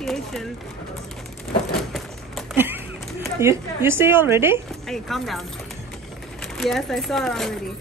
appreciation. You you see already? Hey, calm down. Yes, I saw it already.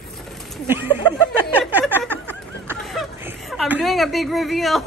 I'm doing a big reveal.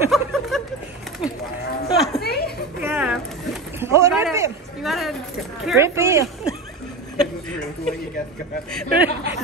yeah. Oh, You gotta, you gotta it. The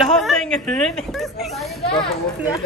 whole thing is rip it.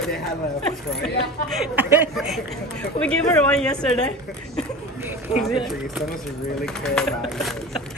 they have a Sprite. We gave her one yesterday. Honestly, someone should really care about you.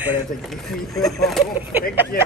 But it's like, give me your home. Pick your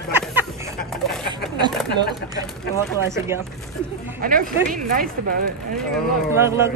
What was it again? I know she's being nice about it. I didn't even look. Look, look,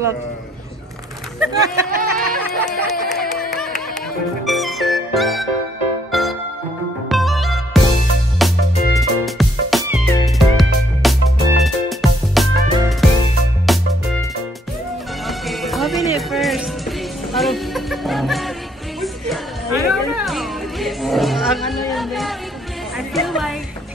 look.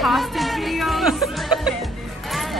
Hostage videos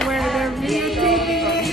where they're videotaping.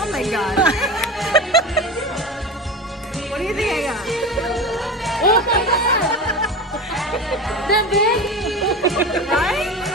Oh my god. what do you think I got? Oh my god! The big? Right?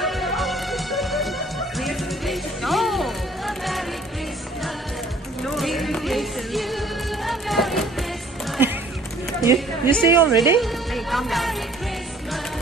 You, you see already? Hey, calm down.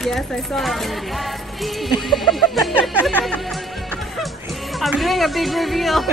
Yes, I saw it already. I'm doing a big reveal.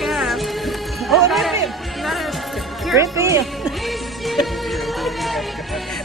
yeah. Oh. You it.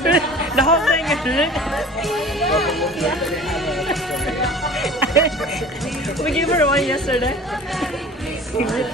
the whole thing is rip it. We gave her one yesterday. It it.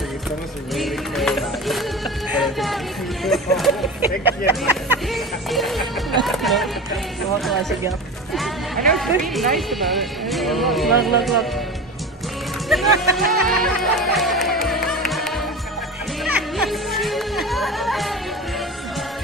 Look.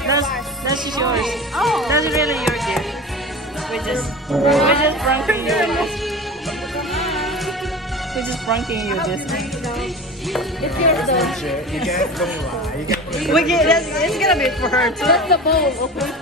That's that's yours. Oh. That's really your gift. We just we just pranking you. We just pranking you just. It's yours though. Legit. You guys don't lie. You guys We get that's it's gonna be for her too. That's the bowl, okay?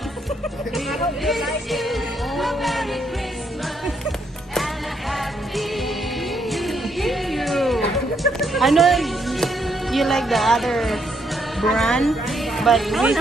I know you like the other brand, but oh, we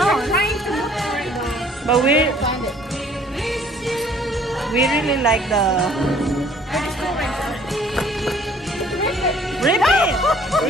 but we we really like the Rip it!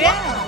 Yeah.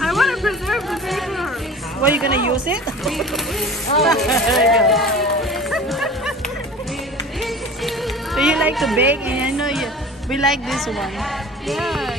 I want to preserve the paper. What are you gonna use it? Do you like to bake? And I know you. We like this one. Yeah.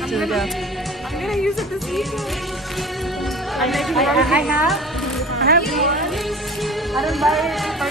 I'm gonna, I'm gonna use it this weekend. I, I, I have. I have one. I don't buy it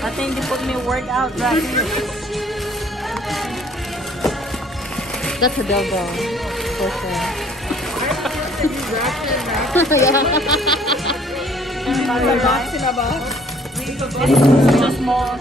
I think they put me workout right here. That's a. For sure. A box in a box. It's so small.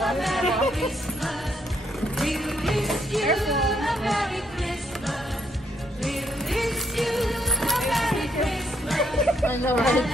I know, right?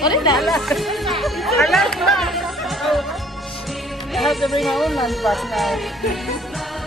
what is that? I have to bring my own lunchbox now.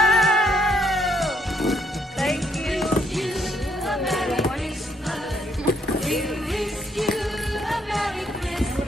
Oh! Thank you.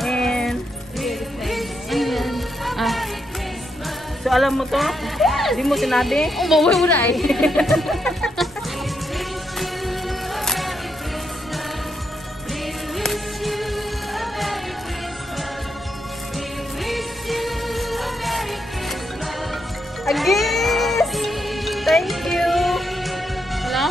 And, Ah. so alam mo to? Hindi mo sinabi? Oh, bawa mo na eh.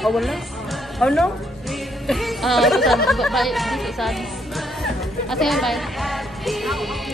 Oh, wala? Oh, no? Ah, Susan, ba- bye. This is sad. Ah, sige, bye.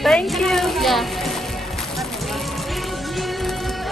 Thank you. Yeah.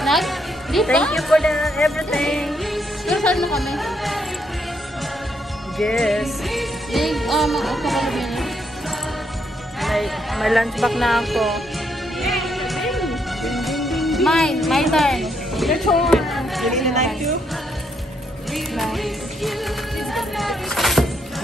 Nag? Di pa? Thank you for the everything. Pero saan mo kami? Yes. Eh, ah, uh, of minutes. May, may lunch back na ako. Mine, my turn. Your turn. You really like to?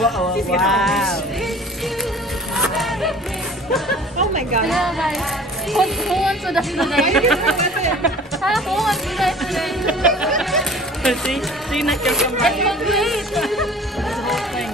Wow. wow. oh my god. Sige, bye. Who, who wants to dance today? ha? Who wants to dance today? see, see, not your It's complete. That's the whole thing.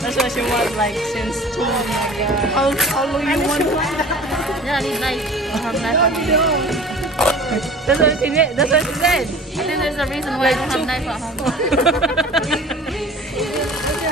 That's what she wants, like, since two. Oh my god. How, how long you want Yeah, he's nice. I have knife at home. That's what she did. That's what she said. I think there's a reason why I don't have knife at home.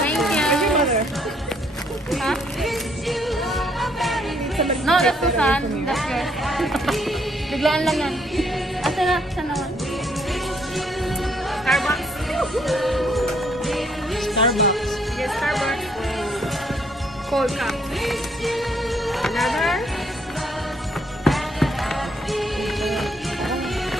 Thank you. Huh? No, that's Susan. That's yours. Biglaan lang yan. Asa na? Asa naman? Starbucks. Starbucks. Yes, Starbucks. Cold cup.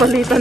Palitan.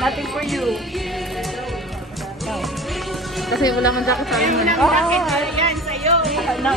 Nothing for you. Kasi wala kang jacket sa akin. Oh, yan sa'yo. No,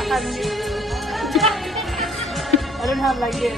I don't have like this.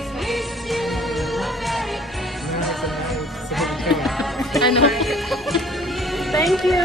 I know. Thank you.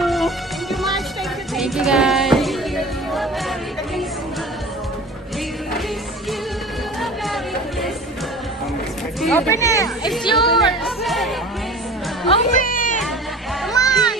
Thank you guys. Open it! It's yours! Open! Come on!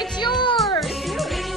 It's yours!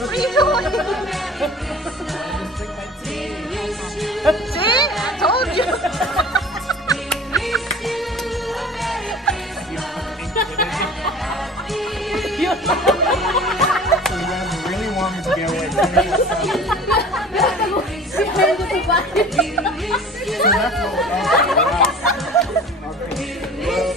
What are you doing? So you guys really want me to get away from milk?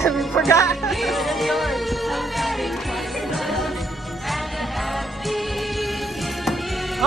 I forgot.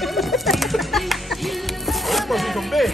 supposed to big.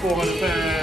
Four hundred.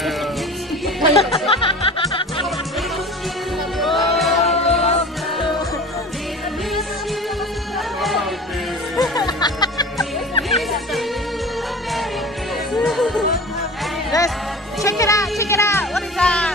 Let's check it out. Check it out. What is that?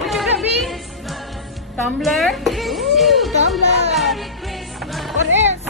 What you gonna be? Tumbler. Ooh, tumbler. What is?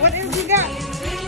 What is you got?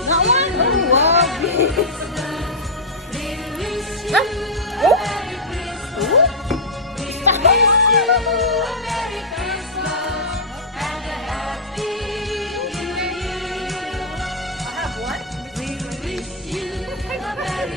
That one? Oh, wow.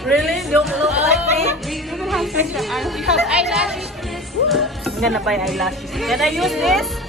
Really? Don't look like me? You have eyelashes. I'm gonna buy eyelashes. Can I use this?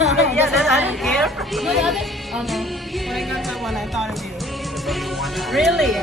yeah, then I don't care. No, the other? Oh, no. When I got that one, I thought of you. Really?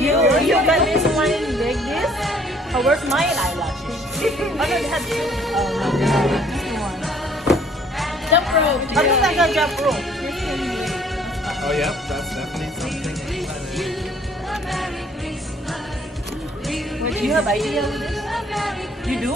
You You you got this one like this? Oh, where's my eyelashes? oh no, they have two. Oh no, they have just one. Jump rope. I think I got jump rope. Oh, yep, that's definitely you have idea with this? You do?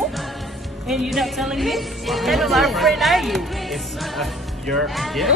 And you're not telling me? What kind of our friend are you? It's uh, your gift.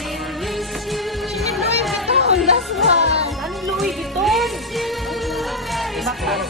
Louis? She did Louis Vuitton, that's why. Ano Louis Vuitton? Backpack.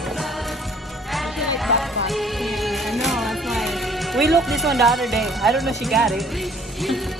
She like backpack. I know, that's why. We looked this one the other day. I don't know she got it.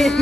Don't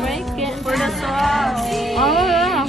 break it. For the song. Oh.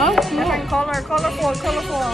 Oh, color, colorful, colorful.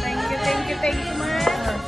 Thank you, thank you, thank you, man.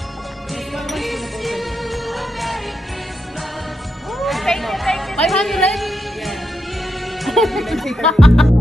Thank you, thank you. 500?